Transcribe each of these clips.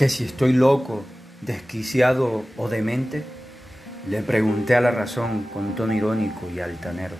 que si estoy loco, desquiciado o demente, le pregunté a la razón con tono irónico y altanero.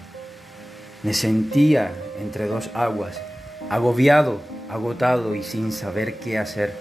Me sentía entre dos aguas, agobiado, agotado y sin saber qué hacer.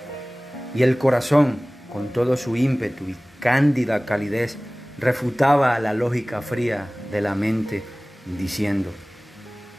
Y el corazón, con todo su ímpetu y cándida calidez, refutaba a la lógica fría de la mente, diciendo,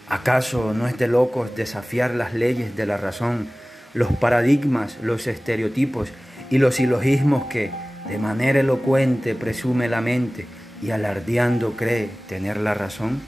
¿acaso no es de locos desafiar las leyes de la razón, los paradigmas, los estereotipos y los silogismos que, de manera elocuente, presume la mente y alardeando cree tener la razón?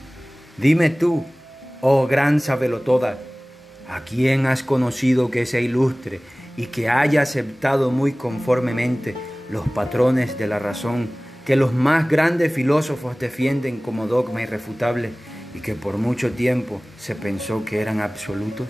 Dime tú, oh gran sabelotoda, ¿a quién has conocido que sea ilustre y que haya aceptado muy conformemente los patrones de la razón que los más grandes filósofos defienden como dogma irrefutable y que por mucho tiempo se pensó que eran absolutos?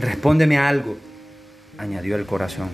Respóndeme algo, añadió el corazón.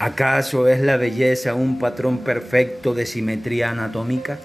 ¿Acaso es la belleza un patrón perfecto de simetría anatómica?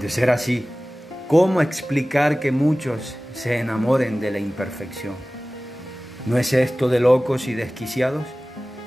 De ser así, ¿cómo explicar que muchos se enamoren de la imperfección? ¿No es esto de locos y desquiciados?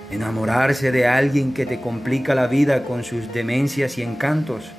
Enamorarse de alguien que te complica la vida con sus demencias y encantos.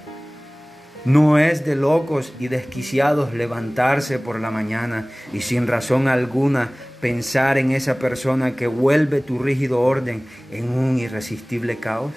No es de locos y desquiciados levantarse por la mañana y sin razón alguna pensar en esa persona que vuelve tu rígido orden en un irresistible caos.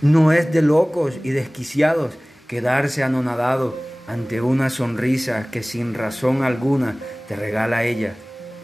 No es de locos y desquiciados quedarse anonadado ante una sonrisa que sin razón alguna te regala ella,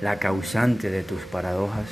la causante de tus paradojas.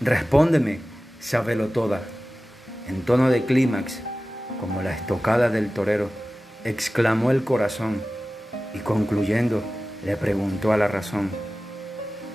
Respóndeme, sábelo toda, en tono de clímax, como la estocada del torero, exclamó el corazón y concluyendo le preguntó a la razón,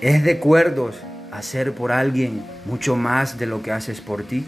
¿es de cuerdos hacer por alguien mucho más de lo que haces por ti?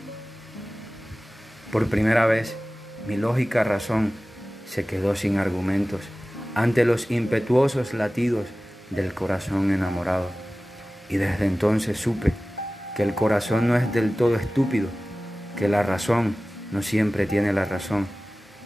Por primera vez, mi lógica razón se quedó sin argumentos ante los impetuosos latidos del corazón enamorado y desde entonces supe que el corazón no es del todo estúpido, que la razón no siempre tiene la razón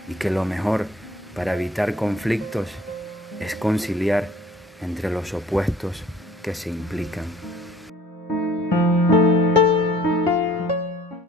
y que lo mejor para evitar conflictos es conciliar entre los opuestos que se implican.